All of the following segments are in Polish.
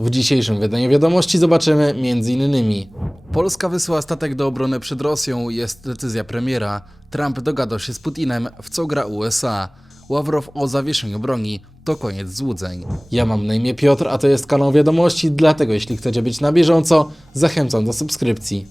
W dzisiejszym wydaniu wiadomości zobaczymy m.in. Polska wysyła statek do obrony przed Rosją, jest decyzja premiera. Trump dogadał się z Putinem, w co gra USA. Ławrow o zawieszeniu broni. To koniec złudzeń. Ja mam na imię Piotr, a to jest kanał wiadomości, dlatego jeśli chcecie być na bieżąco, zachęcam do subskrypcji.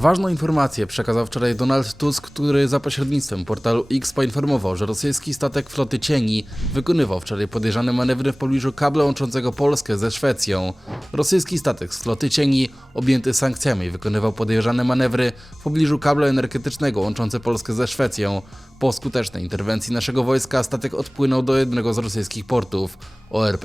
Ważną informację przekazał wczoraj Donald Tusk, który za pośrednictwem portalu X poinformował, że rosyjski statek floty cieni wykonywał wczoraj podejrzane manewry w pobliżu kabla łączącego Polskę ze Szwecją. Rosyjski statek z floty cieni, objęty sankcjami, wykonywał podejrzane manewry w pobliżu kabla energetycznego łączące Polskę ze Szwecją. Po skutecznej interwencji naszego wojska statek odpłynął do jednego z rosyjskich portów. ORP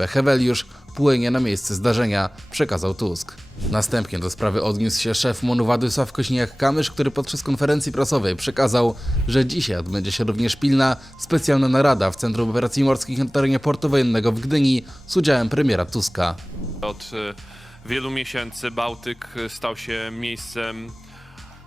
Heweliusz płynie na miejsce zdarzenia, przekazał Tusk. Następnie do sprawy odniósł się szef MONU Władysław Kośniak-Kamysz, który podczas konferencji prasowej przekazał, że dzisiaj odbędzie się również pilna, specjalna narada w Centrum Operacji Morskich na terenie portu wojennego w Gdyni z udziałem premiera Tuska. Od e, wielu miesięcy Bałtyk stał się miejscem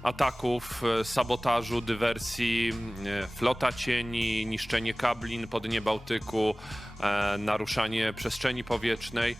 ataków, e, sabotażu, dywersji, e, flota cieni, niszczenie kablin po dnie Bałtyku, e, naruszanie przestrzeni powietrznej.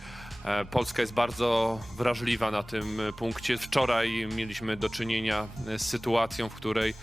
Polska jest bardzo wrażliwa na tym punkcie. Wczoraj mieliśmy do czynienia z sytuacją, w której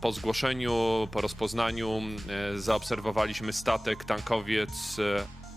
po zgłoszeniu, po rozpoznaniu zaobserwowaliśmy statek, tankowiec,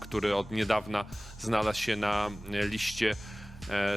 który od niedawna znalazł się na liście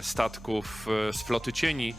statków z floty cieni.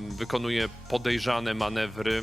Wykonuje podejrzane manewry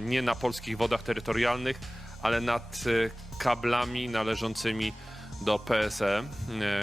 nie na polskich wodach terytorialnych, ale nad e, kablami należącymi do PSE,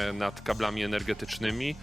e, nad kablami energetycznymi.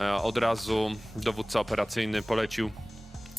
E, Od razu dowódca operacyjny polecił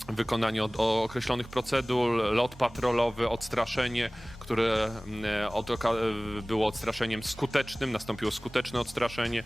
wykonanie określonych procedur, lot patrolowy, odstraszenie, które było odstraszeniem skutecznym, nastąpiło skuteczne odstraszenie.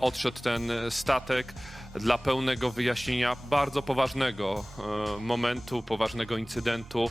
Odszedł ten statek dla pełnego wyjaśnienia bardzo poważnego e, momentu, poważnego incydentu.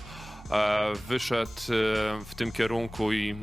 E, Wyszedł e, w tym kierunku i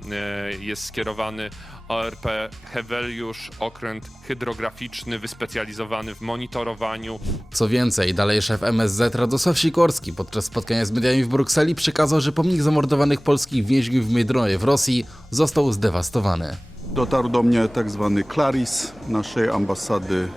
jest skierowany ORP Heweliusz, okręt hydrograficzny wyspecjalizowany w monitorowaniu, Co więcej, dalej szef MSZ Radosław Sikorski podczas spotkania z mediami w Brukseli przekazał, że pomnik zamordowanych polskich więźniów w Miedroje w Rosji został zdewastowany. Dotarł do mnie tak zwany klaris naszej ambasady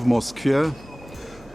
w Moskwie.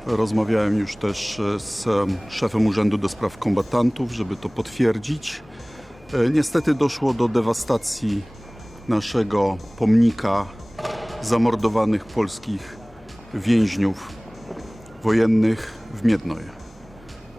Rozmawiałem już też e, z em, szefem Urzędu do Spraw Kombatantów, żeby to potwierdzić. E, Niestety doszło do dewastacji naszego pomnika zamordowanych polskich więźniów wojennych w Miednoje.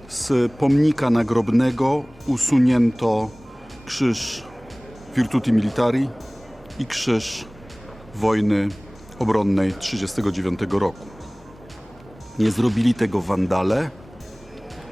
Z pomnika nagrobnego usunięto krzyż Virtuti Militari, i krzyż wojny obronnej 1939 roku. Nie zrobili tego wandale,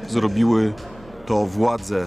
zrobiły to władze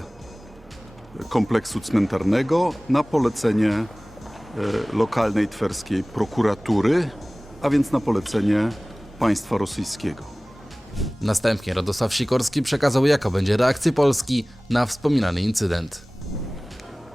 kompleksu cmentarnego na polecenie e, lokalnej twerskiej prokuratury, a więc na polecenie państwa rosyjskiego. Następnie Radosław Sikorski przekazał, jaka będzie reakcja Polski na wspominany incydent.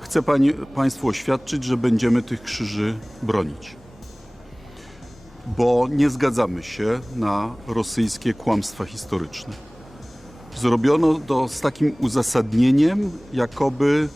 Chcę pani, Państwu oświadczyć, że będziemy tych krzyży bronić. Bo nie zgadzamy się na rosyjskie kłamstwa historyczne. Zrobiono to z takim uzasadnieniem, jakoby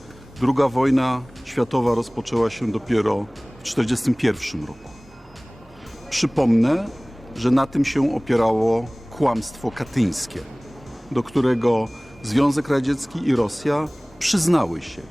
II wojna światowa rozpoczęła się dopiero w 1941 roku. Przypomnę, że na tym się opierało kłamstwo katyńskie, do którego Związek Radziecki i Rosja przyznały się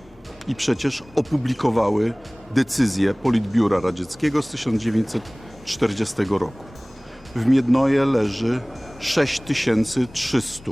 i przecież opublikowały decyzję Politbiura Radzieckiego z 1940 roku. W Miednoje leży 6300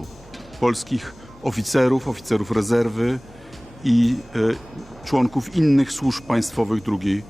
polskich oficerów, oficerów rezerwy i e, członków innych służb państwowych II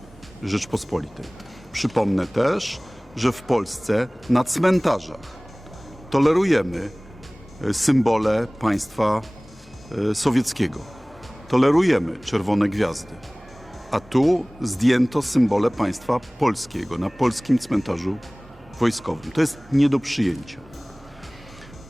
Rzeczpospolitej. Przypomnę też, że w Polsce na cmentarzach tolerujemy e, symbole państwa e, sowieckiego. Tolerujemy czerwone gwiazdy. A tu zdjęto symbole państwa polskiego na polskim cmentarzu wojskowym. To jest nie do przyjęcia.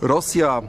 Rosja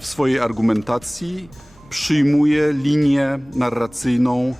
w swojej argumentacji przyjmuje linię narracyjną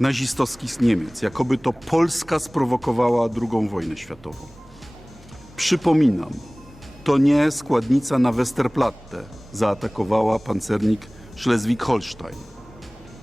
nazistowskich Niemiec, jakoby to Polska sprowokowała II wojnę światową. Przypominam, to nie składnica na Westerplatte zaatakowała pancernik Schleswig-Holstein.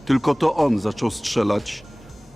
Tylko to on zaczął strzelać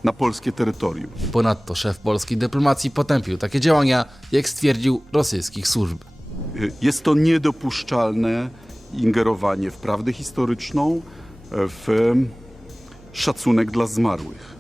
na polskie terytorium. Ponadto szef polskiej dyplomacji potępił takie działania, jak stwierdził, rosyjskich służb. Y, Jest to niedopuszczalne ingerowanie w prawdę historyczną, e, w szacunek dla zmarłych.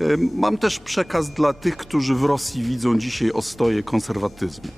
Em, Mam też przekaz dla tych, którzy w Rosji widzą dzisiaj ostoje konserwatyzmu.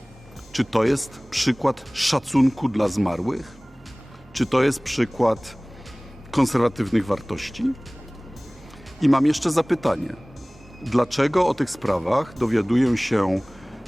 Czy to jest przykład szacunku dla zmarłych? Czy to jest przykład konserwatywnych wartości? I mam jeszcze zapytanie. Dlaczego o tych sprawach dowiaduję się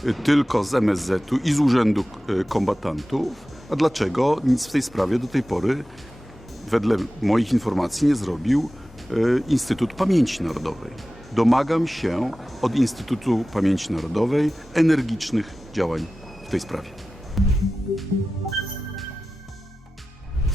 y, tylko z MSZ-u i z Urzędu y, Kombatantów, a dlaczego nic w tej sprawie do tej pory, wedle moich informacji, nie zrobił y, Instytut Pamięci Narodowej? Domagam się od Instytutu Pamięci Narodowej energicznych działań w tej sprawie.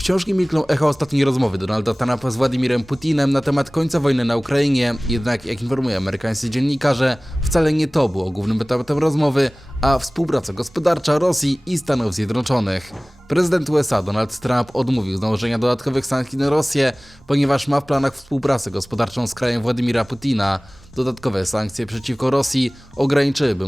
Wciąż nie milkną echo ostatniej rozmowy Donalda Trumpa z Władimirem Putinem na temat końca wojny na Ukrainie, jednak jak informują amerykańscy dziennikarze, wcale nie to było głównym tematem rozmowy, a współpraca gospodarcza Rosji i Stanów Zjednoczonych. Prezydent USA Donald Trump odmówił nałożenia dodatkowych sankcji na Rosję, ponieważ ma w planach współpracę gospodarczą z krajem Władimira Putina. Dodatkowe sankcje przeciwko Rosji ograniczyłyby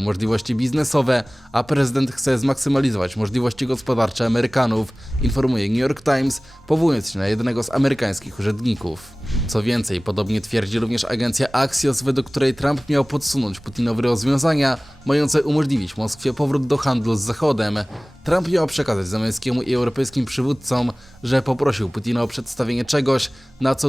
możliwości biznesowe, a prezydent chce zmaksymalizować możliwości gospodarcze Amerykanów, informuje New York Times, powołując się na jednego z amerykańskich urzędników. Co więcej, podobnie twierdzi również agencja Axios, według której Trump miał podsunąć Putinowi rozwiązania mające umożliwić Moskwie powrót do handlu z Zachodem. Trump miał przekazać Zeleńskiemu i europejskim przywódcom, że poprosił Putina o przedstawienie czegoś, na co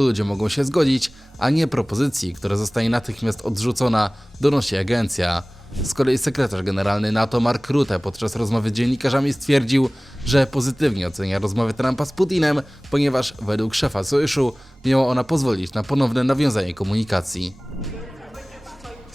ludzie mogą się zgodzić, a nie propozycji, która zostanie natychmiast odrzucona, donosi agencja. Z kolei sekretarz generalny NATO Mark Rutte podczas rozmowy z dziennikarzami stwierdził, że pozytywnie ocenia rozmowę Trumpa z Putinem, ponieważ według szefa sojuszu miała ona pozwolić na ponowne nawiązanie komunikacji.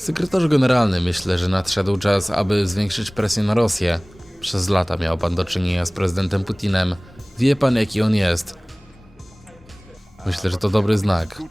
Sekretarz generalny myślę, że nadszedł czas, aby zwiększyć presję na Rosję. Przez lata miał pan do czynienia z prezydentem Putinem. Wie pan, jaki on jest. Myślę, że to dobry znak.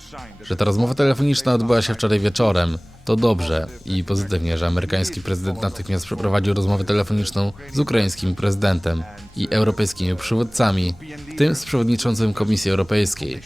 Że ta rozmowa telefoniczna odbyła się wczoraj wieczorem. To dobrze i pozytywnie, że amerykański prezydent natychmiast przeprowadził rozmowę telefoniczną z ukraińskim prezydentem i europejskimi przywódcami, w tym z przewodniczącym Komisji Europejskiej.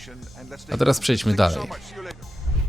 A teraz przejdźmy dalej.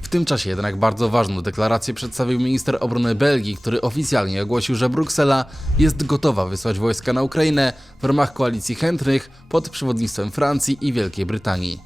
W tym czasie jednak bardzo ważną deklarację przedstawił minister obrony Belgii, który oficjalnie ogłosił, że Bruksela jest gotowa wysłać wojska na Ukrainę w ramach koalicji chętnych pod przewodnictwem Francji i Wielkiej Brytanii.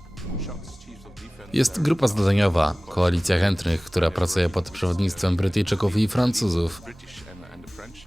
Jest grupa zadaniowa, koalicja chętnych, która pracuje pod przewodnictwem Brytyjczyków i Francuzów.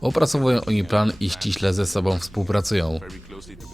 Opracowują oni plan i ściśle ze sobą współpracują.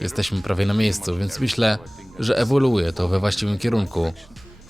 Jesteśmy prawie na miejscu, więc myślę, że ewoluuje to we właściwym kierunku.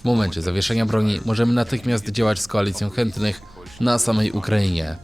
W momencie zawieszenia broni możemy natychmiast działać z koalicją chętnych na samej Ukrainie.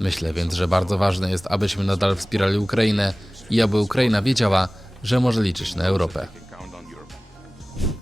Myślę więc, że bardzo ważne jest, abyśmy nadal wspierali Ukrainę i aby Ukraina wiedziała, że może liczyć na Europę.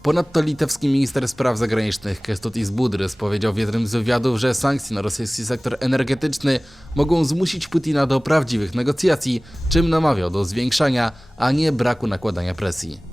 Ponadto litewski minister spraw zagranicznych Kestutis Budrys powiedział w jednym z wywiadów, że sankcje na rosyjski sektor energetyczny mogą zmusić Putina do prawdziwych negocjacji, czym namawiał do zwiększania, a nie braku nakładania presji.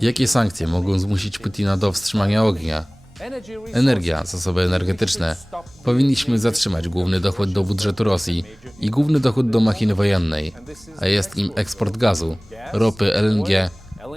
Jakie sankcje mogą zmusić Putina do wstrzymania ognia? Energia, zasoby energetyczne. Powinniśmy zatrzymać główny dochód do budżetu Rosji i główny dochód do machiny wojennej, a jest nim eksport gazu, ropy, LNG.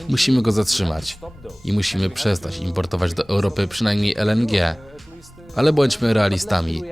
Musimy go zatrzymać i musimy przestać importować do Europy przynajmniej LNG. Ale bądźmy realistami.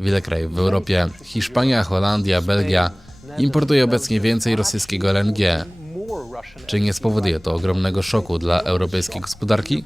Wiele krajów w Europie, Hiszpania, Holandia, Belgia, importuje obecnie więcej rosyjskiego LNG. Czy nie spowoduje to ogromnego szoku dla europejskiej gospodarki?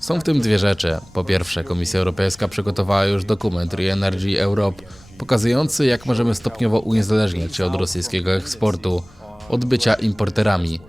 Są w tym dwie rzeczy. Po pierwsze, Komisja Europejska przygotowała już dokument Re-Energy Europe, pokazujący jak możemy stopniowo uniezależnić się od rosyjskiego eksportu, od bycia importerami.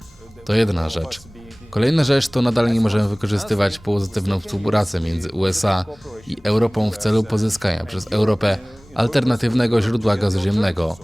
To jedna rzecz. Kolejna rzecz to nadal nie możemy wykorzystywać pozytywną współpracę między USA i Europą w celu pozyskania przez Europę alternatywnego źródła gazu ziemnego.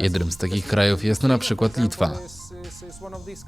Jednym z takich krajów jest na przykład Litwa.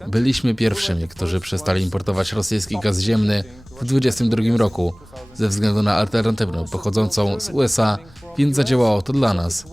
Byliśmy pierwszymi, którzy przestali importować rosyjski gaz ziemny w 2022 roku ze względu na alternatywę pochodzącą z USA, więc zadziałało to dla nas.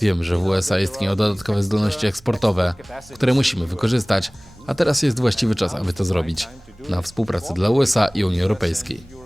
Wiem, że w USA istnieją dodatkowe zdolności eksportowe, które musimy wykorzystać, a teraz jest właściwy czas, aby to zrobić. Na współpracę dla USA i Unii Europejskiej.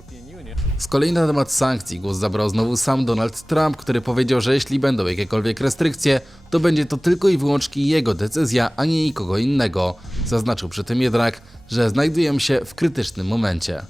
Z kolei na temat sankcji głos zabrał znowu sam Donald Trump, który powiedział, że jeśli będą jakiekolwiek restrykcje, to będzie to tylko i wyłącznie jego decyzja, a nie nikogo innego. Zaznaczył przy tym jednak, że znajdujemy się w krytycznym momencie.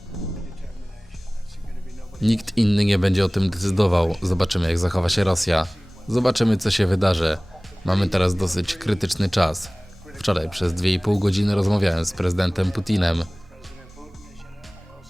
Nikt inny nie będzie o tym decydował. Zobaczymy, jak zachowa się Rosja. Zobaczymy, co się wydarzy. Mamy teraz dosyć krytyczny czas. Wczoraj przez 2,5 godziny rozmawiałem z prezydentem Putinem.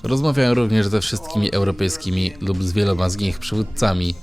Rozmawiałem również ze wszystkimi europejskimi lub z wieloma z nich przywódcami,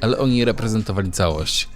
ale oni reprezentowali całość.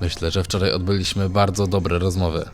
Myślę, że wczoraj odbyliśmy bardzo dobre rozmowy.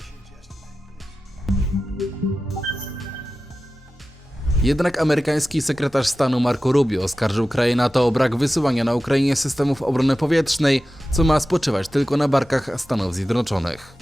Jednak amerykański sekretarz stanu Marco Rubio oskarżył kraje NATO o brak wysyłania na Ukrainie systemów obrony powietrznej, co ma spoczywać tylko na barkach Stanów Zjednoczonych.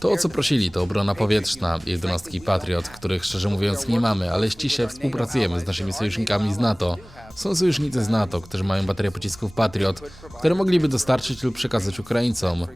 To, o co prosili, to obrona powietrzna, jednostki Patriot, których szczerze mówiąc nie mamy, ale ściśle współpracujemy z naszymi sojusznikami z NATO. Są sojusznicy z NATO, którzy mają baterie pocisków Patriot, które mogliby dostarczyć lub przekazać Ukraińcom,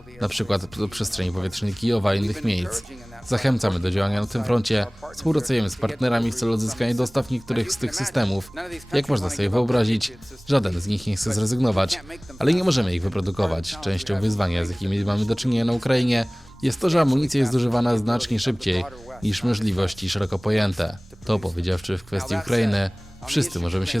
na przykład do przestrzeni powietrznej Kijowa i innych miejsc. Zachęcamy do działania na tym froncie, współpracujemy z partnerami w celu odzyskania dostaw niektórych z tych systemów. Jak można sobie wyobrazić, żaden z nich nie chce zrezygnować, ale nie możemy ich wyprodukować. Częścią wyzwania, z jakimi mamy do czynienia na Ukrainie, jest to, że amunicja jest zużywana znacznie szybciej niż możliwości szeroko pojęte. To powiedziawszy w kwestii Ukrainy, wszyscy możemy się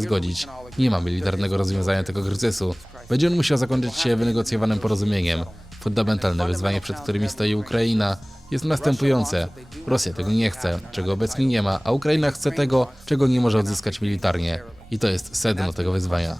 zgodzić. Nie ma militarnego rozwiązania tego kryzysu. Będzie on musiał zakończyć się wynegocjowanym porozumieniem. Fundamentalne wyzwanie, przed którymi stoi Ukraina, jest następujące. Rosja tego nie chce, czego obecnie nie ma, a Ukraina chce tego, czego nie może odzyskać militarnie. I to jest sedno tego wyzwania.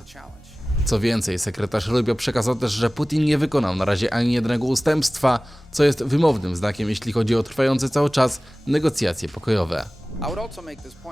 Co więcej, sekretarz Rubio przekazał też, że Putin nie wykonał na razie ani jednego ustępstwa, co jest wymownym znakiem, jeśli chodzi o trwające cały czas negocjacje pokojowe.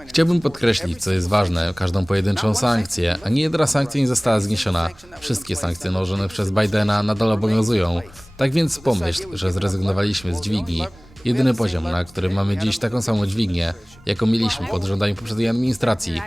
Chciałbym podkreślić, co jest ważne, każdą pojedynczą sankcję, a nie jedna sankcja nie została zniesiona. Wszystkie sankcje nałożone przez Bidena nadal obowiązują. Tak więc pomyśl, że zrezygnowaliśmy z dźwigni. Jedyny poziom, na którym mamy dziś taką samą dźwignię, jaką mieliśmy pod rządami poprzedniej administracji.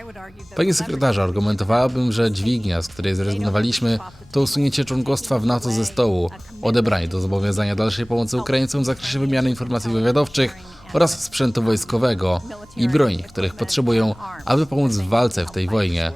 Panie sekretarzu, argumentowałabym, że dźwignia, z której zrezygnowaliśmy, to usunięcie członkostwa w NATO ze stołu, odebranie do zobowiązania dalszej pomocy Ukraińcom w zakresie wymiany informacji wywiadowczych oraz sprzętu wojskowego i broni, których potrzebują, aby pomóc w walce w tej wojnie.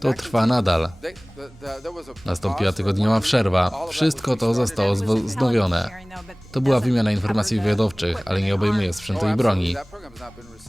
To trwa nadal. Nastąpiła tygodniowa przerwa. Wszystko to zostało wznowione. To była wymiana informacji wywiadowczych, ale nie obejmuje sprzętu i broni.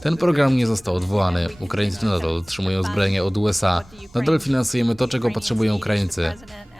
Ten program nie został odwołany. Ukraińcy nadal otrzymują zbrojenie od USA. Nadal finansujemy to, czego potrzebują Ukraińcy.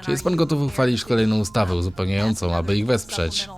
Czy jest pan gotów uchwalić kolejną ustawę uzupełniającą, aby ich wesprzeć?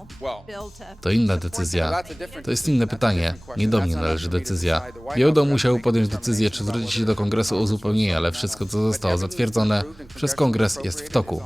To inna decyzja. To jest inne pytanie. Nie do mnie należy decyzja. Białdom musiał podjąć decyzję, czy zwrócić się do kongresu o uzupełnienie, ale wszystko, co zostało zatwierdzone przez kongres, jest w toku.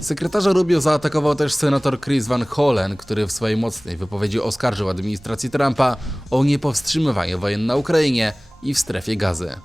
Sekretarza Rubio zaatakował też senator Chris Van Hollen, który w swojej mocnej wypowiedzi oskarżył administrację Trumpa o niepowstrzymywanie wojen na Ukrainie i w strefie gazy.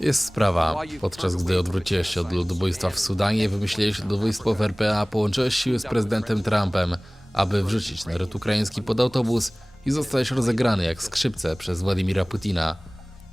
Jest sprawa. Podczas gdy odwróciłeś się od ludobójstwa w Sudanie, wymyśliłeś ludobójstwo w RPA, połączyłeś siły z prezydentem Trumpem, aby wrzucić naród ukraiński pod autobus i zostałeś rozegrany jak skrzypce przez Władimira Putina.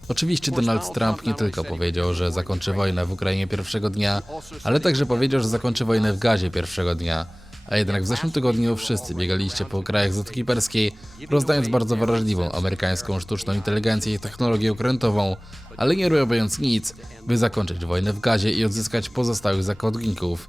Oczywiście Donald Trump nie tylko powiedział, że zakończy wojnę w Ukrainie pierwszego dnia, ale także powiedział, że zakończy wojnę w gazie pierwszego dnia. A jednak w zeszłym tygodniu wszyscy biegaliście po krajach Zatoki Perskiej, rozdając bardzo wrażliwą amerykańską sztuczną inteligencję i technologię okrętową, ale nie robiąc nic, by zakończyć wojnę w gazie i odzyskać pozostałych zakładników.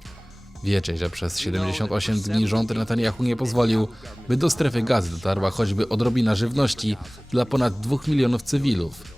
Wiecie, że przez 78 dni rząd Netanyahu nie pozwolił, by do strefy gazy dotarła choćby odrobina żywności dla ponad 2 milionów cywilów.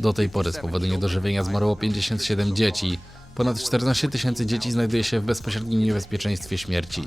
Do tej pory z powodu niedożywienia zmarło 57 dzieci. Ponad 14 tysięcy dzieci znajduje się w bezpośrednim niebezpieczeństwie śmierci.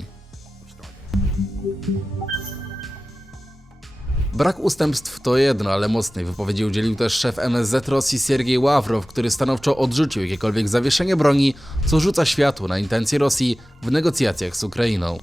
Brak ustępstw to jedno, ale mocnej wypowiedzi udzielił też szef MSZ Rosji Siergiej Ławrow, który stanowczo odrzucił jakiekolwiek zawieszenie broni, co rzuca światło na intencje Rosji w negocjacjach z Ukrainą.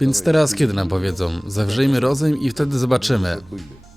Więc teraz, kiedy nam powiedzą, zawrzyjmy rozejm i wtedy zobaczymy.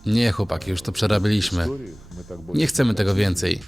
Nie, chłopaki, już to przerabiliśmy. Nie chcemy tego więcej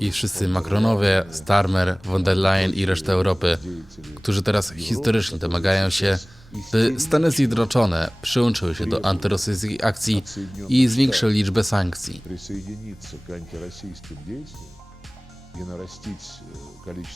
i wszyscy Macronowie, Starmer, von der Leyen i reszta Europy, którzy teraz historycznie domagają się, by Stany Zjednoczone przyłączyły się do antyrosyjskich akcji i zwiększyły liczbę sankcji.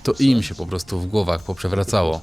To im się po prostu w głowach poprzewracało.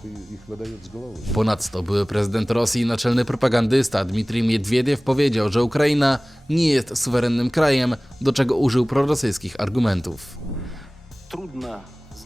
Ponadto były prezydent Rosji i naczelny propagandysta Dmitrij Miedwiediew powiedział, że Ukraina nie jest suwerennym krajem, do czego użył prorosyjskich argumentów.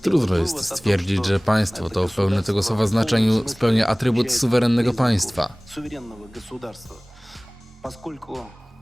Trudno jest stwierdzić, że państwo to w pełnym tego słowa znaczeniu spełnia atrybut suwerennego państwa.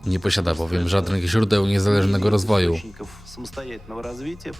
Nie posiada bowiem żadnych źródeł niezależnego rozwoju.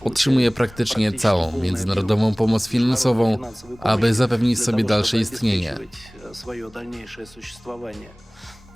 Otrzymuje praktycznie całą międzynarodową pomoc finansową, aby zapewnić sobie dalsze istnienie.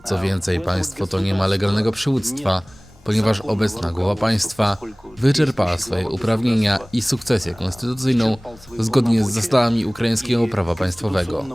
Co więcej, państwo to nie ma legalnego przywództwa, ponieważ obecna głowa państwa wyczerpała swoje uprawnienia i sukcesję konstytucyjną zgodnie z zasadami ukraińskiego prawa państwowego,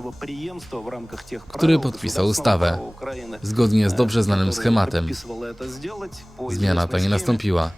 który podpisał ustawę zgodnie z dobrze znanym schematem. Zmiana ta nie nastąpiła.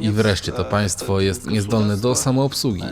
I wreszcie to państwo jest niezdolne do samoobsługi,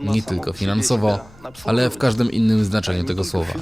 nie tylko finansowo, ale w każdym innym znaczeniu tego słowa.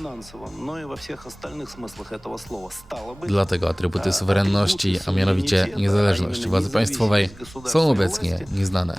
Dlatego atrybuty suwerenności, a mianowicie niezależność władzy państwowej, są obecnie nieznane.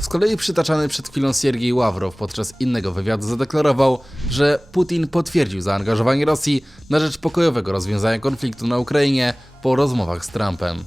Z kolei przytaczany przed chwilą Siergiej Ławrow podczas innego wywiadu zadeklarował, że Putin potwierdził zaangażowanie Rosji na rzecz pokojowego rozwiązania konfliktu na Ukrainie po rozmowach z Trumpem.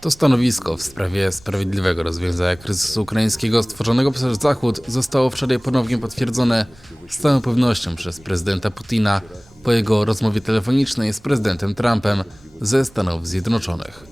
To stanowisko w sprawie sprawiedliwego rozwiązania kryzysu ukraińskiego stworzonego przez Zachód zostało wczoraj ponownie potwierdzone z całą pewnością przez prezydenta Putina po jego rozmowie telefonicznej z prezydentem Trumpem ze Stanów Zjednoczonych.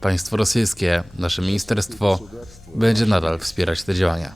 Państwo rosyjskie, nasze ministerstwo będzie nadal wspierać te działania.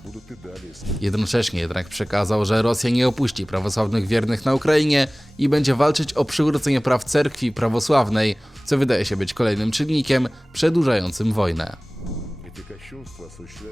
Jednocześnie jednak przekazał, że Rosja nie opuści prawosławnych wiernych na Ukrainie i będzie walczyć o przywrócenie praw cerkwi prawosławnej, co wydaje się być kolejnym czynnikiem przedłużającym wojnę.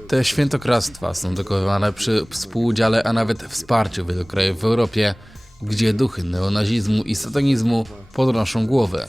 Te świętokradztwa są dokonywane przy współudziale, a nawet wsparciu wielu krajów w Europie, gdzie duchy neonazizmu i satanizmu podnoszą głowę.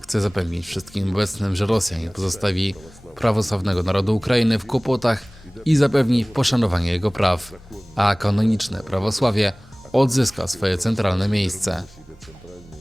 Chcę zapewnić wszystkim obecnym, że Rosja nie pozostawi prawosławnego narodu Ukrainy w kłopotach i zapewni poszanowanie jego praw, a kanoniczne prawosławie odzyska swoje centralne miejsce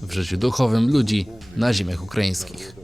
w życiu duchowym ludzi na ziemiach ukraińskich.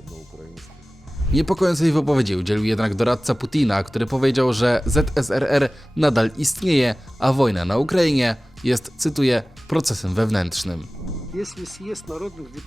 Niepokojącej wypowiedzi udzielił jednak doradca Putina, który powiedział, że ZSRR nadal istnieje, a wojna na Ukrainie jest, cytuję, procesem wewnętrznym.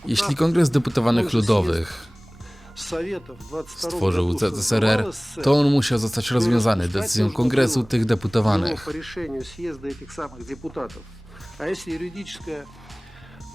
Jeśli Kongres Deputowanych Ludowych stworzył ZSRR, to on musiał zostać rozwiązany decyzją Kongresu tych deputowanych.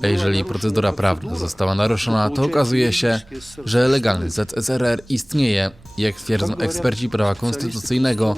Jeżeli procedura prawna została naruszona, to okazuje się, że legalny ZSRR istnieje, jak twierdzą eksperci prawa konstytucyjnego,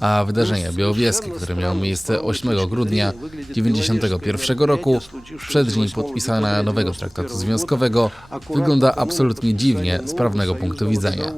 a wydarzenia białowieskie, które miały miejsce 8 grudnia 1991 roku, w przeddzień podpisania nowego traktatu związkowego, wygląda absolutnie dziwnie z prawnego punktu widzenia.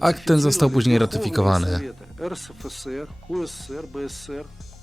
Akt ten został później ratyfikowany.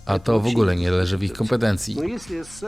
A to w ogóle nie leży w ich kompetencji.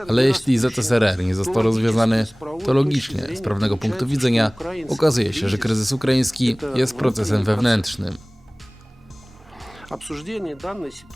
Ale jeśli ZSRR nie został rozwiązany, to logicznie, z prawnego punktu widzenia, okazuje się, że kryzys ukraiński jest procesem wewnętrznym.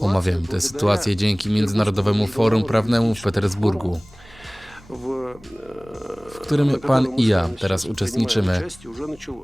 Omawiamy tę sytuację dzięki Międzynarodowemu Forum Prawnemu w Petersburgu, w którym pan i ja teraz uczestniczymy.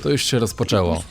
To już się rozpoczęło.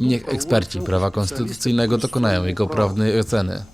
Niech eksperci prawa konstytucyjnego dokonają jego prawnej oceny.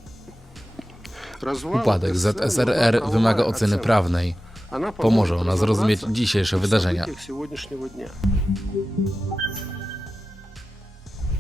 Upadek ZSRR wymaga oceny prawnej. Pomoże ona zrozumieć dzisiejsze wydarzenia.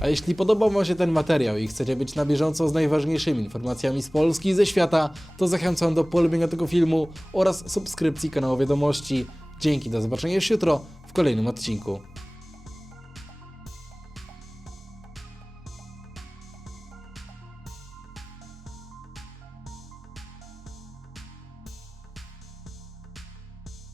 A jeśli podobał Wam się ten materiał i chcecie być na bieżąco z najważniejszymi informacjami z Polski i ze świata, to zachęcam do polubienia tego filmu oraz subskrypcji kanału Wiadomości. Dzięki, do zobaczenia już jutro w kolejnym odcinku.